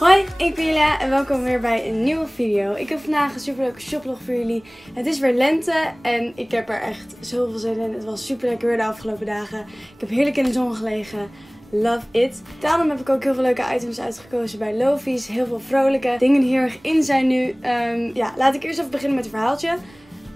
Hoi, ik ben Julia en welkom weer bij een nieuwe video. Ik heb vandaag een superleuke shoplog voor jullie. Het is weer lente en ik heb er echt zoveel zin in. Het was super lekker weer de afgelopen dagen. Ik heb heerlijk in de zon gelegen. Love it. Daarom heb ik ook heel veel leuke items uitgekozen bij Lofies. Heel veel vrolijke dingen die erg in zijn nu. Ehm, ja, laat ik eerst even beginnen met een verhaaltje.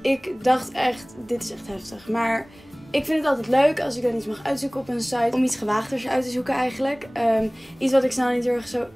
Ik dacht echt, dit is echt heftig. Maar ik vind het altijd leuk als ik dan iets mag uitzoeken op een site. Om iets gewaagders uit te zoeken eigenlijk. Ehm, iets wat ik snel niet heel erg zo...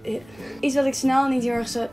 Iets wat ik snel niet heel erg zo...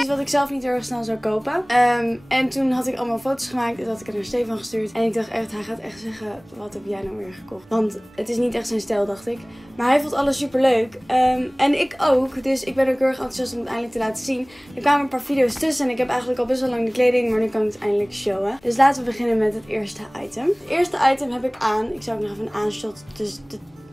Iets wat ik zelf niet heel erg snel zou kopen. Ehm, en toen had ik allemaal foto's gemaakt en dat had ik naar Stefan gestuurd. En ik dacht echt, hij gaat echt zeggen, wat heb jij nou weer gekocht? Want het is niet echt zijn stijl, dacht ik. Maar hij vond alles super leuk. Ehm, en ik ook. Dus ik ben ook heel erg enthousiast om het eindelijk te laten zien. Er kwamen een paar video's tussen en ik heb eigenlijk al best wel lang de kleding. Maar nu kan ik het eindelijk showen. Dus laten we beginnen met het eerste item. Het eerste item heb ik aan. Ik zou ook nog even een aanshot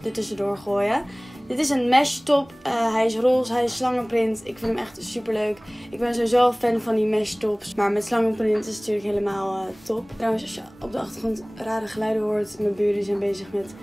er tussendoor gooien. Dit is een mesh top. Uh, hij is roze, hij is slangenprint. Ik vind hem echt super leuk. Ik ben sowieso fan van die mesh tops. Maar met slangenprint is het natuurlijk helemaal uh, top. Trouwens, als je op de achtergrond rare geluiden hoort. Mijn buren zijn bezig met...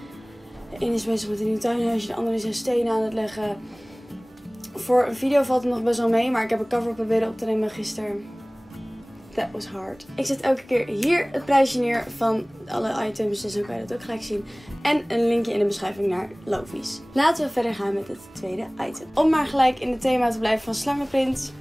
De ene is bezig met een nieuw tuinhuisje. De andere is een stenen aan het leggen. Voor een video valt het nog best wel mee. Maar ik heb een cover proberen op te nemen gisteren. That was hard. Ik zet elke keer hier het prijsje neer van alle items. Dus dan kan je dat ook gelijk zien. En een linkje in de beschrijving naar Lovies. Laten we verder gaan met het tweede item. Om maar gelijk in het thema te blijven van slangenprint.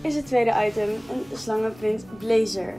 Is het tweede item een slangenprint blazer.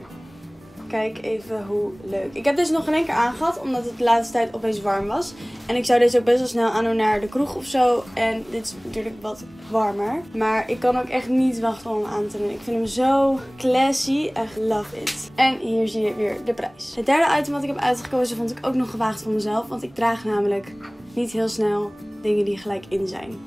Kijk even hoe leuk. Ik heb deze nog geen één keer aangehad, omdat het de laatste tijd opeens warm was. En ik zou deze ook best wel snel aandoen naar de kroeg of zo. En dit is natuurlijk wat warmer. Maar ik kan ook echt niet wachten om hem aan te doen. Ik vind hem zo classy. Echt love it. En hier zie je weer de prijs. Het derde item wat ik heb uitgekozen vond ik ook nog gewaagd voor mezelf. Want ik draag namelijk niet heel snel dingen die gelijk in zijn.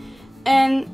En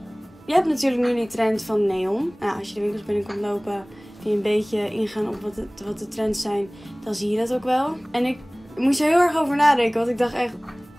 je hebt natuurlijk nu die trend van neon. Nou, als je de winkels binnenkomt lopen die een beetje ingaan op wat de, wat de trends zijn, dan zie je dat ook wel. En ik moest er heel erg over nadenken, want ik dacht echt...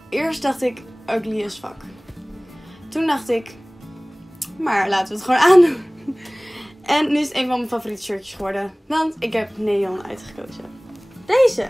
Eerst dacht ik, ugly as fuck. Toen dacht ik, maar laten we het gewoon aandoen. En nu is het een van mijn favoriete shirtjes geworden, want ik heb neon uitgekozen. Deze!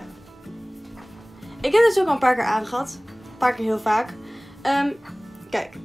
Ik heb het ook al een paar keer aangehad. Een paar keer heel vaak. Um, kijk,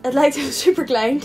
het lijkt super klein.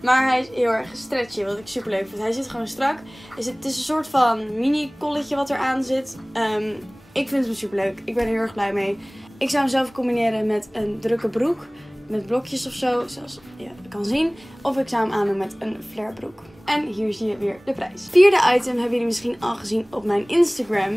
Maar hij is heel erg stretchy, wat ik super leuk vind. Hij zit gewoon strak. Het is een soort van mini kolletje wat eraan zit. Um, ik vind hem super leuk. Ik ben er heel erg blij mee. Ik zou hem zelf combineren met een drukke broek. Met blokjes of zo, zoals je kan zien. Of ik zou hem aandoen met een flare broek. En hier zie je weer de prijs. Vierde item hebben jullie misschien al gezien op mijn Instagram.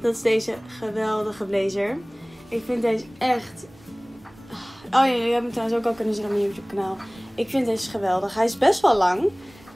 Dat is deze geweldige blazer. Ik vind deze echt Oh ja, jullie hebben trouwens ook al kunnen zien op mijn YouTube kanaal. Ik vind deze geweldig. Hij is best wel lang.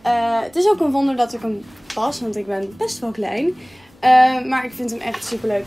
Uh, het is ook een wonder dat ik hem pas, want ik ben best wel klein. Uh, maar ik vind hem echt super leuk.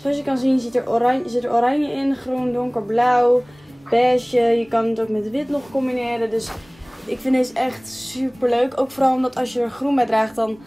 Zoals je kan zien zit er, oranje, zit er oranje in, groen, donkerblauw, beige. Je kan het ook met wit nog combineren. Dus ik vind deze echt super leuk. Ook vooral omdat als je er groen bij draagt, dan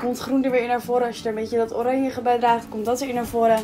komt groen er weer in naar voren. Als je er een beetje dat oranje bij draagt, komt dat er in naar voren.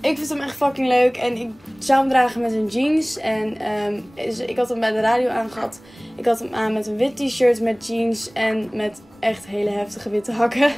Ik vind hem echt fucking leuk. En ik zou hem dragen met een jeans. En um, ik had hem bij de radio aangehad. Ik had hem aan met een wit t-shirt, met jeans en met echt hele heftige witte hakken.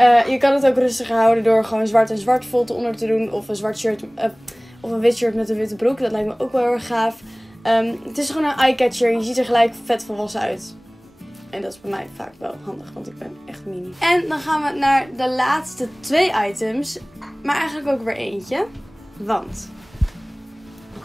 Uh, je kan het ook rustig houden door gewoon zwart en zwart vol te onder te doen. Of een zwart shirt uh, of een wit shirt met een witte broek. Dat lijkt me ook wel heel erg gaaf. Um, het is gewoon een eye-catcher. Je ziet er gelijk vet volwassen uit. En dat is bij mij vaak wel handig, want ik ben echt mini. En dan gaan we naar de laatste twee items. Maar eigenlijk ook weer eentje. Want.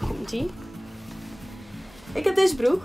Komt ie. Ik heb deze broek.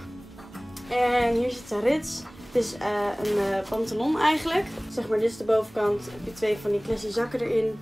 En hier zit een rits. Het is uh, een uh, pantalon eigenlijk. Zeg maar, dit is de bovenkant. heb je twee van die classy zakken erin.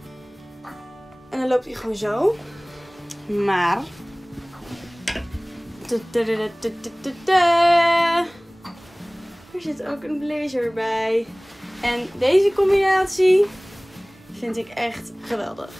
En dan loopt hij gewoon zo. Maar. Er zit ook een blazer bij. En deze combinatie vind ik echt geweldig.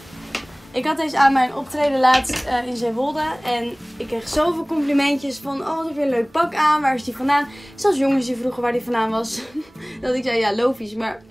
Ik had deze aan mijn optreden laatst uh, in Zeewolde. En ik kreeg zoveel complimentjes van... Oh, wat heb je een leuk pak aan. Waar is die vandaan? Zelfs jongens die vroegen waar die vandaan was. dat ik zei, ja, lofies. Maar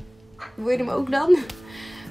wil je hem ook dan?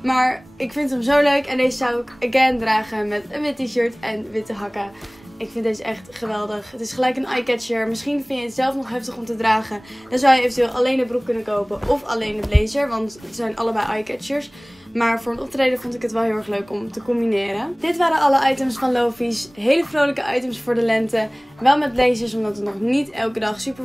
Maar ik vind hem zo leuk. En deze zou ik again dragen met een wit t-shirt en witte hakken. Ik vind deze echt geweldig. Het is gelijk een eyecatcher. Misschien vind je het zelf nog heftig om te dragen. Dan zou je eventueel alleen de broek kunnen kopen of alleen de blazer. Want het zijn allebei eyecatchers. Maar voor een optreden vond ik het wel heel erg leuk om te combineren. Dit waren alle items van Lofi's. Hele vrolijke items voor de lente. Wel met blazers, omdat het nog niet elke dag super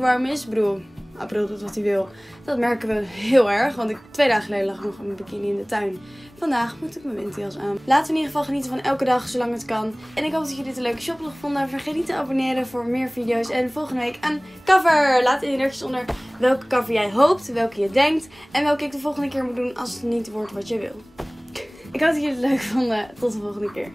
warm is. Bedoel, april doet wat hij wil. Dat merken we heel erg. Want ik, twee dagen geleden lag ik nog in mijn bikini in de tuin. Vandaag moet ik mijn winterjas aan. Laten we in ieder geval genieten van elke dag zolang het kan. En ik hoop dat jullie dit een leuke shoplog vonden. Vergeet niet te abonneren voor meer video's. En volgende week een cover. Laat in de reacties onder welke cover jij hoopt, welke je denkt. En welke ik de volgende keer moet doen als het niet wordt wat je wil. Ik hoop dat jullie het leuk vonden. Tot de volgende keer.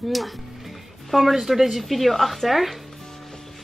Ik kwam er dus door deze video achter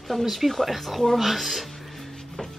dat mijn spiegel echt goor was.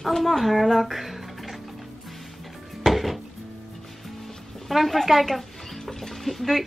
Allemaal haarlak. Bedankt voor het kijken. Doei.